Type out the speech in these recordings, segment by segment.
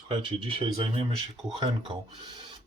Słuchajcie, dzisiaj zajmiemy się kuchenką.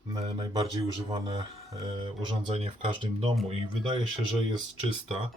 Na- Najbardziej używane e, urządzenie w każdym domu i wydaje się, że jest czysta,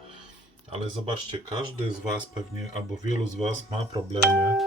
ale zobaczcie, każdy z Was pewnie albo wielu z Was ma problemy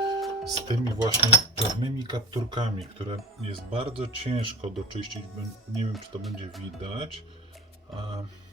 z tymi właśnie czarnymi kapturkami, które jest bardzo ciężko doczyścić. Nie wiem, czy to będzie widać.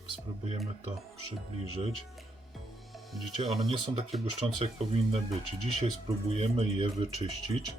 Spróbujemy to przybliżyć. Widzicie, one nie są takie błyszczące, jak powinny być. Dzisiaj spróbujemy je wyczyścić.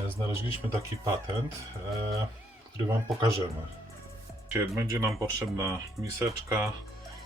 E, Znaleźliśmy taki patent, e, który Wam pokażemy. Będzie nam potrzebna miseczka,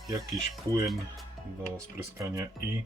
jakiś płyn do spryskania i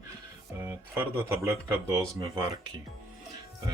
e, twarda tabletka do zmywarki.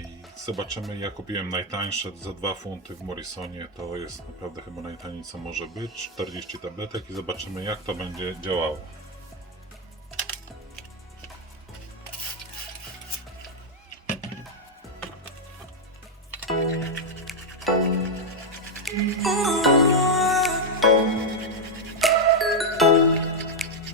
I zobaczymy, ja kupiłem najtańsze za 2 funty w Morrisonie. To jest naprawdę chyba najtaniej co może być. 40 tabletek i zobaczymy jak to będzie działało.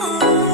Oh.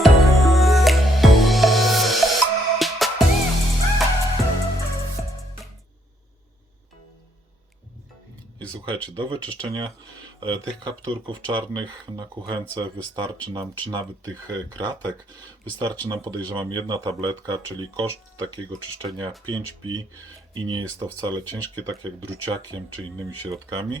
I słuchajcie, do wyczyszczenia e, tych kapturków czarnych na kuchence wystarczy nam, czy nawet tych e, kratek, wystarczy nam podejrzewam jedna tabletka, czyli koszt takiego czyszczenia 5 pi i nie jest to wcale ciężkie, tak jak druciakiem czy innymi środkami,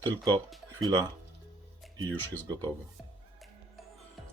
tylko chwila i już jest gotowe.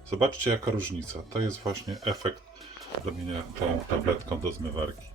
Zobaczcie jaka różnica, to jest właśnie efekt robienia tą tabletką do zmywarki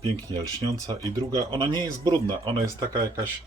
pięknie lśniąca i druga, ona nie jest brudna, ona jest taka jakaś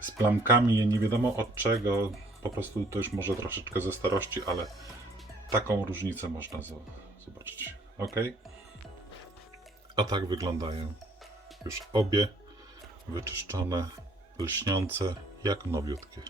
z plamkami, nie wiadomo od czego, po prostu to już może troszeczkę ze starości, ale taką różnicę można zo- zobaczyć. Ok? A tak wyglądają już obie wyczyszczone, lśniące, jak nowiutkie.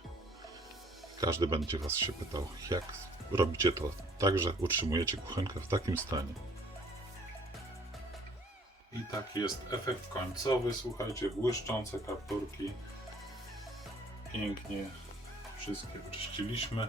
Każdy będzie Was się pytał, jak robicie to tak, że utrzymujecie kuchenkę w takim stanie. I taki jest efekt końcowy. Słuchajcie, błyszczące kapturki. Pięknie wszystkie wyczyściliśmy.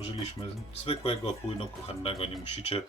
Użyliśmy zwykłego płynu kuchennego. Nie musicie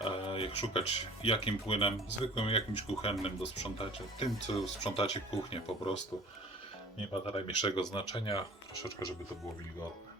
e, jak szukać jakim płynem, zwykłym jakimś kuchennym do sprzątacia. Tym, co sprzątacie kuchnię po prostu. Nie ma to najmniejszego znaczenia. Troszeczkę, żeby to było wilgotne.